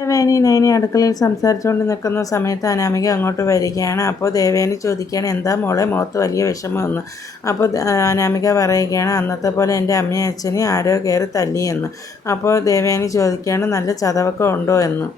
ദേവേനി നൈനി അടുക്കളയിൽ സംസാരിച്ചുകൊണ്ട് നിൽക്കുന്ന സമയത്ത് അനാമിക അങ്ങോട്ട് വരികയാണ്. അപ്പോൾ ദേവേനി ചോദിക്കുകയാണ് എന്താ മോളെ മുഖത്ത് വലിയ വിഷമമെന്ന് അപ്പോൾ അനാമിക പറയുകയാണ് അന്നത്തെ പോലെ എന്റെ അമ്മയും അച്ഛനെയും ആരോ കയറി തല്ലിയെന്ന് അപ്പോൾ ദേവേനി ചോദിക്കുകയാണ് നല്ല ചതവൊക്കെ ഉണ്ടോ എന്ന്?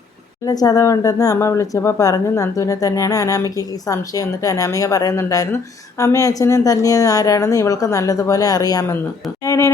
നല്ല ചതവുണ്ടെന്ന് അമ്മ വിളിച്ചപ്പോൾ പറഞ്ഞു നന്ദുവിനെ തന്നെയാണ്. അനാമികയ്ക്ക് സംശയം എന്നിട്ട് അനാമിക പറയുന്നുണ്ടായിരുന്നു അമ്മയും അച്ഛനെയും തല്ലിയത് ആരാണെന്ന് ഇവൾക്ക് നല്ലതുപോലെ അറിയാമെന്ന്.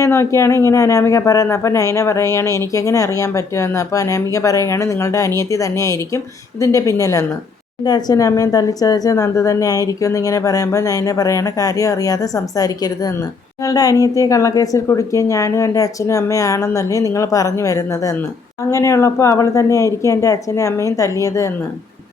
നൈനയെ നോക്കിയാണ് ഇങ്ങനെ അനാമിക പറയുന്നത്. അപ്പോൾ നൈന പറയുകയാണ് എനിക്കെങ്ങനെ അറിയാൻ പറ്റുമെന്ന്? അപ്പോൾ അനാമിക പറയുകയാണ് നിങ്ങളുടെ അനിയത്തി തന്നെയായിരിക്കും ഇതിന്റെ പിന്നിലെന്ന്. എന്റെ അച്ഛനും അമ്മയും തല്ലിച്ചതച്ച നന്ദു തന്നെ ആയിരിക്കും എന്ന് ഇങ്ങനെ പറയുമ്പോൾ നൈന പറയണ കാര്യം അറിയാതെ സംസാരിക്കരുത് എന്ന്. നിങ്ങളുടെ അനിയത്തിയെ കള്ളക്കേസിൽ കുടിക്കുകയും ഞാനും എന്റെ അച്ഛനും അമ്മയും ആണെന്നല്ലേ നിങ്ങൾ പറഞ്ഞു വരുന്നത് എന്ന്. അങ്ങനെയുള്ളപ്പോൾ അവൾ തന്നെയായിരിക്കും എന്റെ അച്ഛനും അമ്മയും തല്ലിയത് എന്ന്.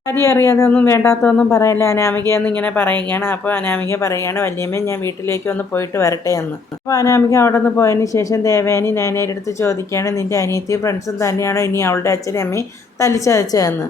കാര്യം അറിയാതെയൊന്നും വേണ്ടാത്തതൊന്നും പറയല്ല അനാമിക എന്ന് ഇങ്ങനെ പറയുകയാണ്. അപ്പോൾ അനാമിക പറയുകയാണ് വല്യമ്മ ഞാൻ വീട്ടിലേക്ക് ഒന്ന് പോയിട്ട് വരട്ടെ എന്ന്. അപ്പോൾ അനാമിക അവിടെ നിന്ന് പോയതിന് ശേഷം ദേവേനി നയനയുടെ അടുത്ത് ചോദിക്കുകയാണ് നിന്റെ അനിയത്തി ഫ്രണ്ട്സും തന്നെയാണോ ഇനി അവളുടെ അച്ഛനും അമ്മയും തല്ലിച്ചതച്ചതെന്ന്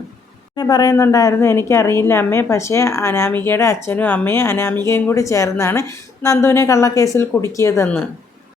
അങ്ങനെ പറയുന്നുണ്ടായിരുന്നു എനിക്കറിയില്ല അമ്മേ പക്ഷേ അനാമികയുടെ അച്ഛനും അമ്മയും അനാമികയും കൂടി ചേർന്നാണ് നന്ദുവിനെ കള്ളക്കേസിൽ കുടുക്കിയതെന്ന്.